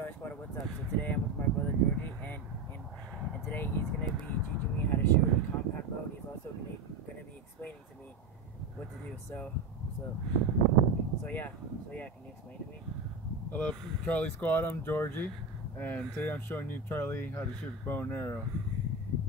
Charlie Squad, what's up? So today I'm with my brother Georgie, and and, and today he's gonna be teaching me how to shoot a compound bow. He's also gonna gonna be explaining to me what to do. So so so yeah, so yeah, can you explain to me? Hello, Charlie Squad. I'm Georgie, and today I'm showing you Charlie how to shoot a bow and arrow.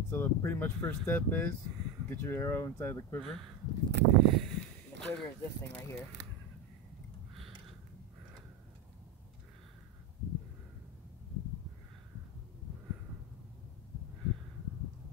So the pretty much first step is get your arrow inside the quiver. And the quiver is this thing right here.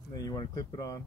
Then you want to clip it on.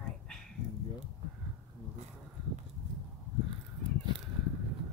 Right. There you go.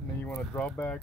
And then you want to draw back.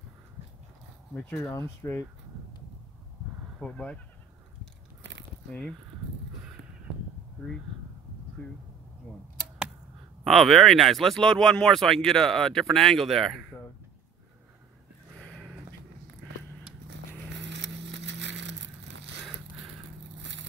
Make sure your arm's straight. Pull it back. Aim. Three, two, one. Oh, very nice. Let's load one more so I can get a, a different angle there.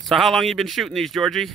So, how long you been shooting these, Georgie?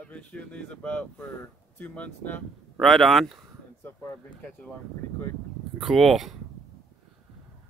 I've been shooting these about for two months now, Right on. and so far I've been catching along pretty quick. Cool.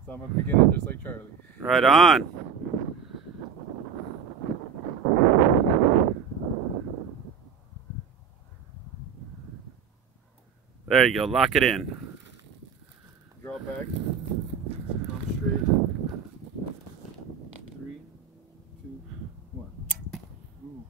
So I'm a beginner just like Charlie. Right on. There you go. Lock it in. Draw back. Arm straight. Three, two, one. Ooh.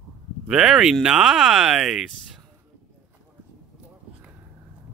Very nice.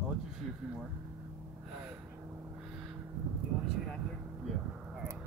I'll let you shoot a few more. Alright. You want to shoot out here? Yeah. Alright.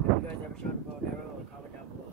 Have you guys ever shot a bow and arrow? Comment down below.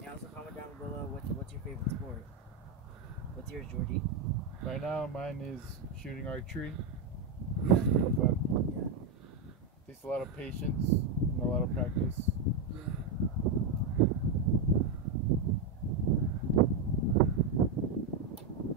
And also comment down below what's, what's your favorite sport? What's yours, Georgie? Right now mine is shooting archery. It's pretty fun. Takes a lot of patience and a lot of practice.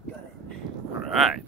Got it. All right.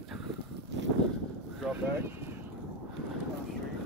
Draw back. Arm straight.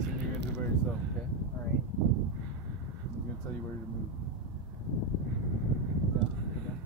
So you're gonna do it by yourself, okay? Alright. I'm gonna tell you where to move. Down, go down.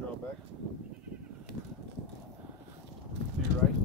Draw back. To your right. To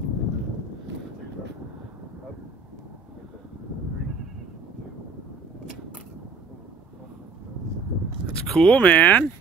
your left. Up. Right there. Three, two, one. That's cool, man. I don't know where Here, I'll give man.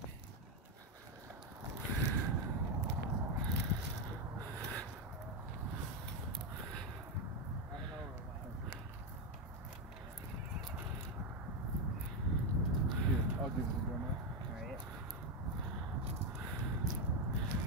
Alright.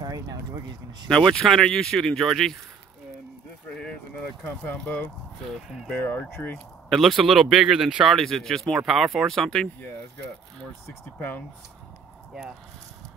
Alright, now Georgie's gonna shoot. Now, which kind are you shooting, Georgie? And this right here is another compound bow. So from Bear Archery. It looks a little bigger than Charlie's. It's just more powerful or something? Yeah, it's got more 60 pounds. Yeah.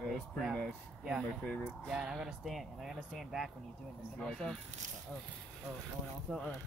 Yeah, it's pretty Yeah. nice. Yeah. One of my favorites. Yeah, and I'm gonna stand, and I'm gonna stand back when he's doing this, and also, uh, oh, oh, oh, and also,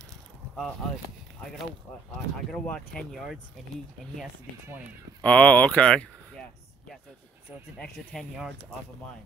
uh, uh, uh, I gotta, uh, I, I gotta walk ten yards, and he, and he has to do twenty. Oh, okay. Yes, yeah, so it's, so it's an extra ten yards off of mine.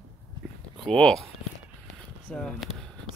Cool. So, And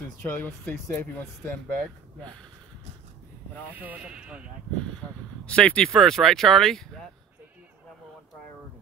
since Charlie wants to stay safe, he wants to stand back. yeah. But also look at the target. I can hit the target. Safety first, right, Charlie? Yep, safety is the number one priority.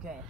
Okay.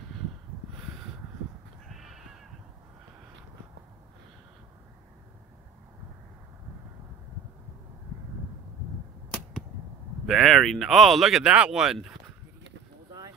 Very. n- Oh, look at that one. Did he get the bullseye?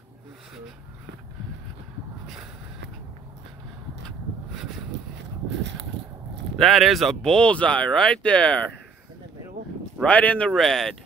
That is a bullseye right there. In the? Right in the red.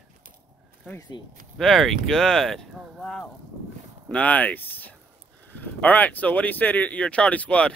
Let me see. Very good. Oh wow. Nice. All right, so what do you say to your Charlie squad?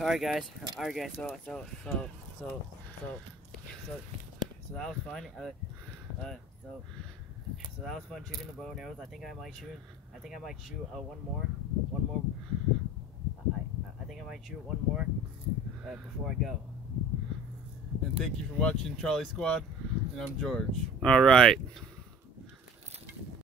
All right, guys. All right, guys. So, so, so, so, so, so, so that was fun. Uh, uh, so, so that was fun shooting the bow and arrows. I think I might shoot. I think I might shoot uh, one more. One more. I, I, I think I might shoot one more uh, before I go. And thank you for watching Charlie Squad, and I'm George. All right.